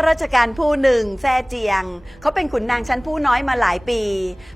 าราชการผู้หนึ่งแซ่เจียง เขาเป็นขุนนางชั้นผู้น้อยมาหลายปี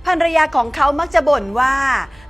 ภรรยาของเขามักจะบ่นว่า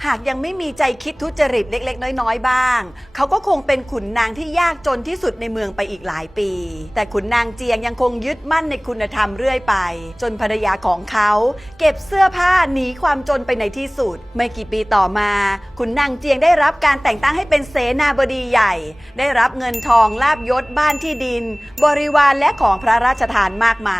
หากยังไม่มีใจคิดทุจริตเล็ก ๆ น้อยๆบ้าง เขาก็คงเป็นขุนนางที่ยากจนที่สุดในเมืองไปอีกหลายปี แต่ขุนนางเจียงยังคงยึดมั่นในคุณธรรมเรื่อยไป จนภรรยาของเขาเก็บเสื้อผ้าหนีความจนไปในที่สุด ไม่กี่ปีต่อมา ขุนนางเจียงได้รับการแต่งตั้งให้เป็นเสนาบดีใหญ่ ได้รับเงินทองลาบยศบ้านที่ดิน บริวารและของพระราชทานมากม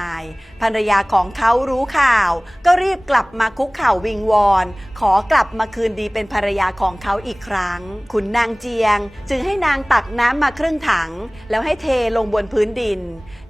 าย ภรรยาของเขารู้ข่าว ก็รีบกลับมาคุกเข่าวิงวอน ขอกลับมาคืนดีเป็นภรรยาของเขาอีกครั้ง ขุนนางเจียง จึงให้นางตักน้ำมาครึ่งถัง แล้วให้เทลงบนพื้นดิน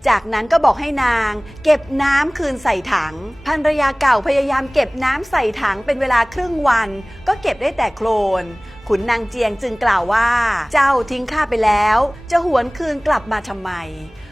จากนั้นก็บอกให้นาง เก็บน้ำคืนใส่ถัง ภรรยาเก่าพยายามเก็บน้ำใส่ถังเป็นเวลาครึ่งวัน ก็เก็บได้แต่โคลน ขุนนางเจียงจึงกล่าวว่า เจ้าทิ้งข้าไปแล้ว จะหวนคืนกลับมาทำไม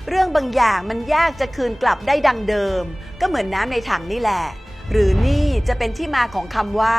เรื่องบางอย่างมันยากจะคืนกลับได้ดังเดิม ก็เหมือนน้ำในถังนี่แหละ หรือนี่จะเป็นที่มาของคำว่า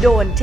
โดนเท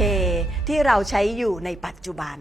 ที่เราใช้อยู่ในปัจจุบัน